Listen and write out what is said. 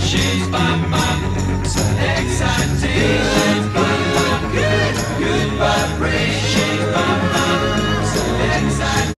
Excitations by my Excitations by my good Good vibrations by my